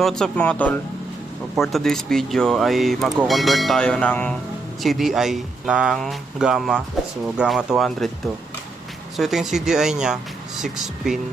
So what's up mga tol? For today's video ay magko-convert tayo ng CDI ng Gamma. So Gamma 200 to. So ito yung CDI niya, 6 pin.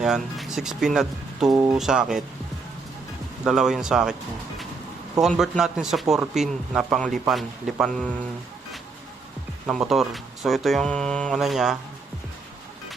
Ayan, 6 pin na 2 socket. Dalawa yung socket niya. Co-convert natin sa 4 pin na panglipan, lipan na motor. So ito yung ano niya,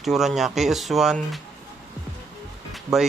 tsura niya, KS1 by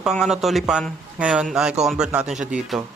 Pang ano to lipan, ngayon ay convert natin siya dito.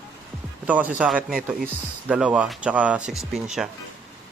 Ito kasi socket nito is dalawa, tsaka 6 pin siya.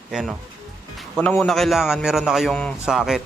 Ayan o. Una muna kailangan meron na kayong socket.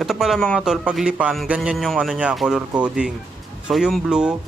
Ito pala mga tol, pag lipan, ganyan yung ano niya, color coding. So yung blue,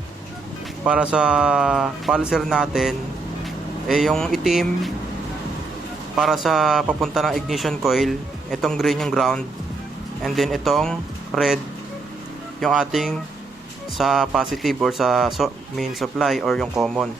para sa pulsar natin, eh yung itim, para sa papunta ng ignition coil, itong green yung ground, and then itong red, yung ating sa positive or sa so, main supply or yung common.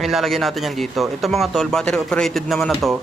Ngayon lalagay natin yan dito. Ito mga tol, battery operated naman na to.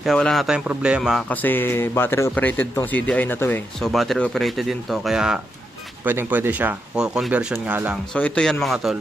Kaya wala na tayong problema kasi battery operated tong CDI na to eh. So battery operated din to kaya pwedeng pwede siya. O conversion nga lang. So ito yan mga tol.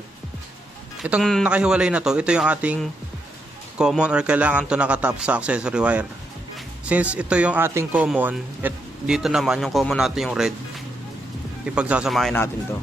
Itong nakahiwalay na to, ito yung ating common or kailangan to nakatap sa accessory wire. Since ito yung ating common, at dito naman yung common natin yung red. Ipagsasamahin natin to.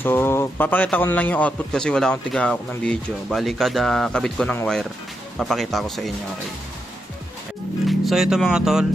So, papakita ko lang yung output kasi wala akong tigahawak ng video. Bali, kada kabit ko ng wire, papakita ko sa inyo, okay? So, ito mga tol.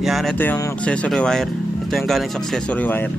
Yan, ito yung accessory wire. Ito yung galing sa accessory wire.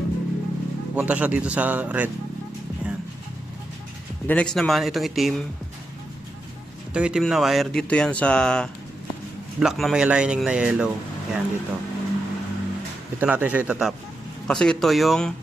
Pupunta siya dito sa red. Yan. The next naman, itong itim. Itong itim na wire, dito yan sa black na may lining na yellow. Yan, dito. Dito natin siya itatap. Kasi ito yung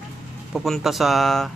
pupunta sa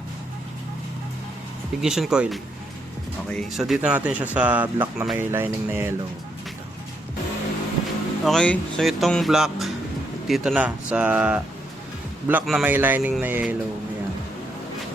ignition coil. Okay, so dito natin siya sa black na may lining na yellow. Okay, so itong black dito na sa black na may lining na yellow. Yan.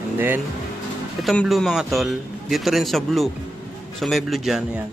And then, itong blue mga tol, dito rin sa blue. So may blue dyan, yan.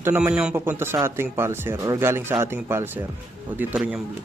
Ito naman yung papunta sa ating pulser or galing sa ating pulser. So dito rin yung blue.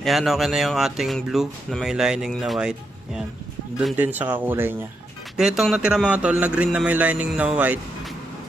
Ayan, okay na yung ating blue na may lining na white. Ayan. Doon din sa kakulay niya. Itong natira mga tol na green na may lining na white.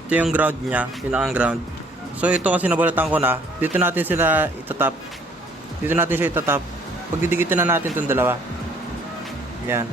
Ito yung ground niya, pinakang ground. So ito kasi nabalatan ko na. Dito natin sila itatap. Dito natin siya itatap. Pagdidikitin na natin itong dalawa. Ayan.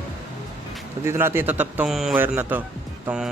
So dito natin itatap tong wire na to. Itong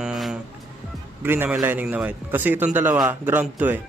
green na may lining na white. Kasi itong dalawa, ground to eh.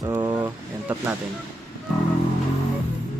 So, yan, tap natin.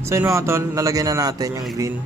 So yun mga tol, nalagay na natin yung green.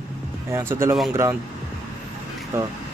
Ayan, sa dalawang ground. Ito.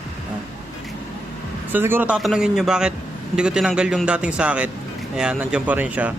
So siguro tatanungin nyo bakit hindi ko tinanggal yung dating socket. Ayan, nandiyan pa rin siya.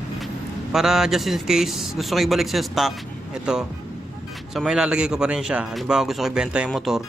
Para just in case gusto ko ibalik sa stock, ito. So may lalagay ko pa rin siya. Halimbawa gusto ko ibenta yung motor.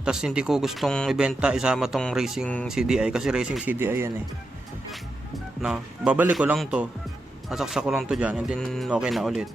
Tapos hindi ko gustong ibenta isama tong racing CDI kasi racing CDI yan eh. No, babalik ko lang to. Sasaksak ko lang to dyan and then okay na ulit.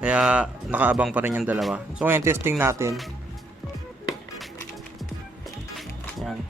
Kaya nakaabang pa rin yung dalawa. So ngayon testing natin. Yan.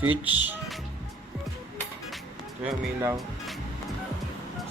Switch. Ito yung.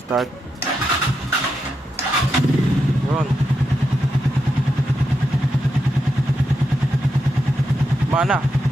Start. Yun. Mana?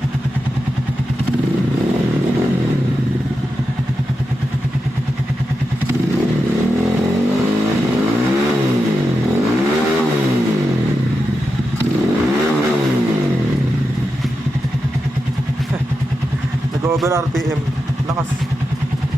Nag-over RPM. Lakas.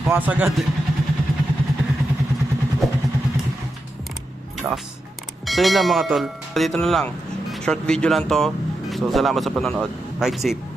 Pumasagad eh. Lakas. So yun lang mga tol. Dito na lang. Short video lang to. So salamat sa panonood. Ride safe.